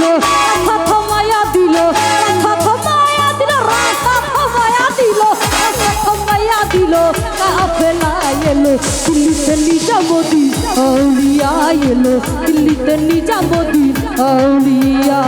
দিল। থামায়া দিল থামায়া দিল থামায়া দিল থামায়া দিল, কাফেলা এলো, দিল্লিতে নিজামতি আউলিয়া এলো, দিল্লিতে নিজামতি আউলিয়া।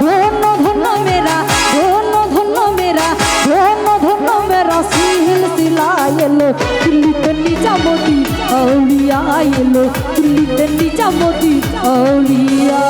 ধন্য ধন্য মেরা ধন্য ধন্য মেরা ধন্য ধন্য মেরা সিলসিলা এলো, দিল্লিতে নিজামতি আউলিয়া এলো, দিল্লিতে নিজামতি আউলিয়া।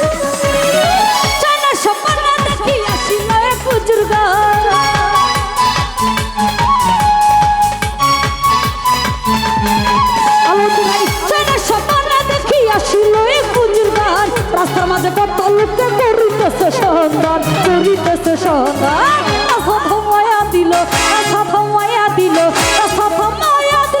করিতেছে সন্ধান সন্তান রাস্তা থামায়া দিল রাস্তা থামায়া দিল রাস্তা থামায়া দিল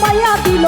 থামায়া দিল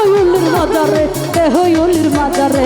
তো মাজারে, এ হইলির মাজারে।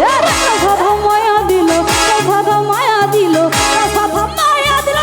সাধা মায়া দিল সাধা মায়া দিল সাধা মায়া দিল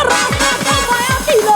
মায়া দিল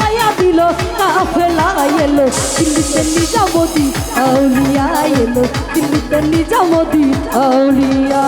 মায়া দিল। কাফেলা এলো, দিল্লিতে নিজামতি আউলিয়া এলো, দিল্লিতে নিজামতি আউলিয়া।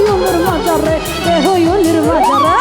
হইউলের মাজারে এ হইউলের মাজারে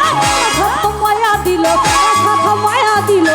রাধা মায়া দিল রাধা মায়া দিল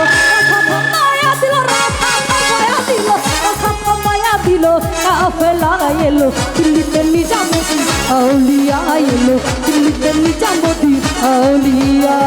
রাধা মায়া দিল মায়া দিল রাধা মায়া দিল। কাফেলা এলো, দিল্লিতে নিজামতি আউলিয়া এলো, দিল্লিতে নিজামতি আউলিয়া।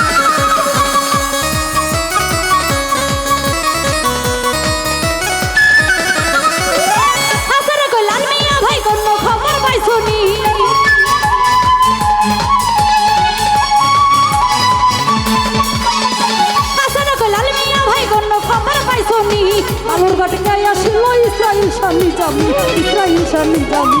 আলুর গটকে আসিল, ইসরাইল স্বামী জামি, ইসরাইল স্বামী জামি।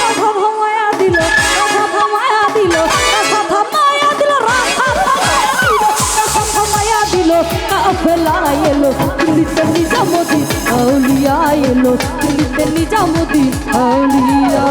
রাধা ভামায়া দিল, রাধা ভামায়া দিল, রাধা ভামায়া দিল, রাধা ভামায়া দিল কাফেলা এলো, দিল্লিতে নিজামতি আউলিয়া এলো, দিল্লিতে নিজামতি আউলিয়া।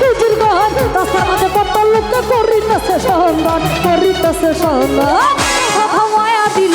হুজুরগণ রাস্তার মাঝে কত লোকে করিতেছে সন্ধান করিতেছে সন্ধান। কথা মায়া দিল,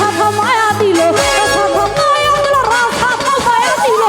কথা মায়া দিল, কথা মায়া দিল রাখা মায়া দিল,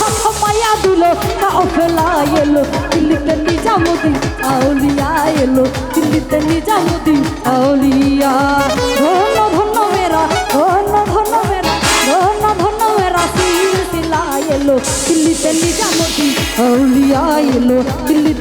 কথা মায়া দিল তা অফেলা এলো, দিল্লিতে নিজামুদ্দিন, আউলিয়া এলো, দিল্লিতে নিজামুদ্দিন, আউলিয়া। ধন্য ধন্য মেরা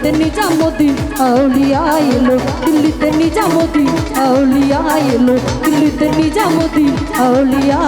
দিল্লিতে এলো, দিল্লিতে নিজামুদ্দিন আউলিয়া দিল্লিতে নিজামুদ্দিন আউলিয়া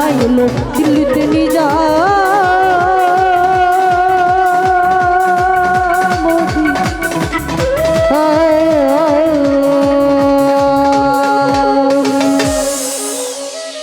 দিল্লিতে নিজামুদ্দিন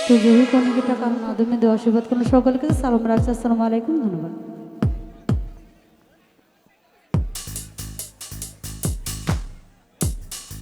তো কোনো টাকার মাধ্যমে দেওয়া আশীর্বাদ কোনো সকলকে সালাম রাখছি। আসসালামু আলাইকুম। ধন্যবাদ।